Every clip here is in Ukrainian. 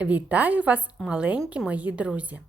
Вітаю вас, маленькі мої друзі.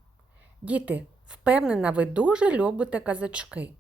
Діти, впевнена, ви дуже любите казочки.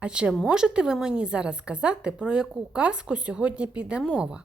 А чи можете ви мені зараз сказати, про яку казку сьогодні піде мова?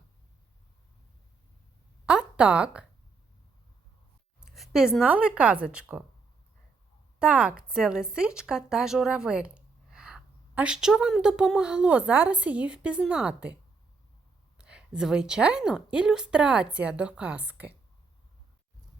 А так. Впізнали казочку? Так, це лисичка та журавель. А що вам допомогло зараз її впізнати? Звичайно, ілюстрація до казки.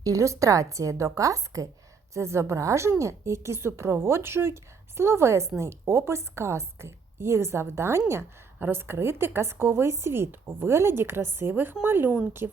Ілюстрація до казки це зображення, які супроводжують словесний опис казки. Їх завдання розкрити казковий світ у вигляді красивих малюнків,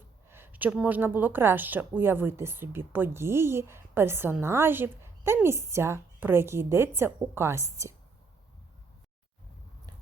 щоб можна було краще уявити собі події, персонажів та місця, про які йдеться у казці.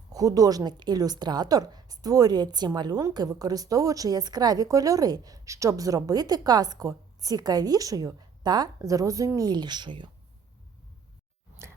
Художник-ілюстратор створює ці малюнки, використовуючи яскраві кольори, щоб зробити казку цікавішою та зрозумілішою.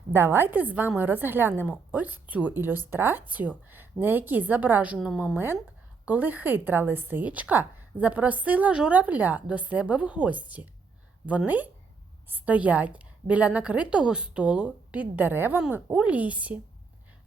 Давайте з вами розглянемо ось цю ілюстрацію, на якій зображено момент, коли хитра лисичка запросила журавля до себе в гості. Вони стоять біля накритого столу під деревами у лісі.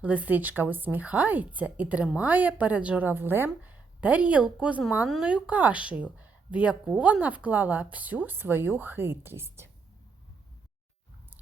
Лисичка усміхається і тримає перед журавлем тарілку з манною кашею, в яку вона вклала всю свою хитрість.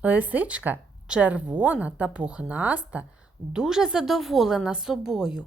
Лисичка червона та пухнаста, дуже задоволена собою.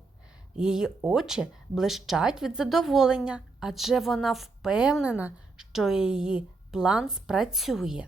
Її очі блищать від задоволення, адже вона впевнена, що її план спрацює.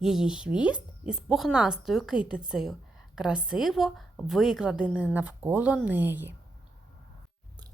Її хвіст із пухнастою китицею красиво викладений навколо неї.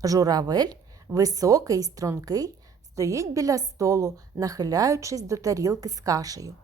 Журавель, високий і стрункий, стоїть біля столу, нахиляючись до тарілки з кашею.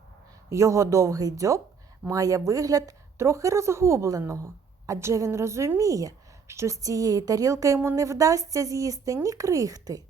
Його довгий дзьоб має вигляд трохи розгубленого, адже він розуміє, що з цієї тарілки йому не вдасться з'їсти ні крихти.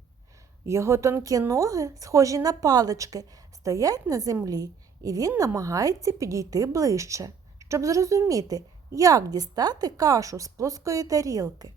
Його тонкі ноги, схожі на палички, стоять на землі, і він намагається підійти ближче, щоб зрозуміти, як дістати кашу з плоскої тарілки.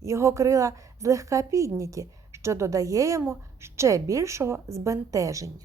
Його крила злегка підняті, що додає йому ще більшого збентеження.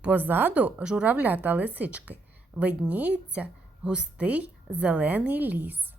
Позаду журавля та лисички видніється густий зелений ліс.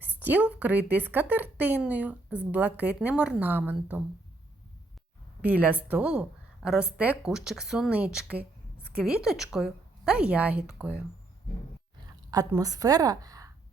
Стіл вкритий скатертиною з блакитним орнаментом. Біля столу росте кущик сунички з квіточкою та ягідкою. Атмосфера,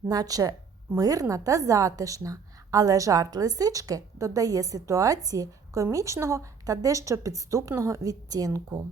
наче мирна та затишна, але жарт лисички додає ситуації комічного та дещо підступного відтінку.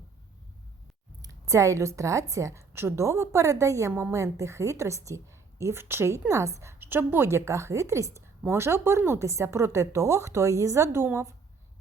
Ця ілюстрація чудово передає моменти хитрості і вчить нас, що будь-яка хитрість може обернутися проти того, хто її задумав.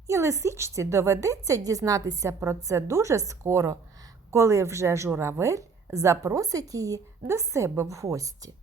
І лисичці доведеться дізнатися про це дуже скоро, коли вже журавель запросить її до себе в гості.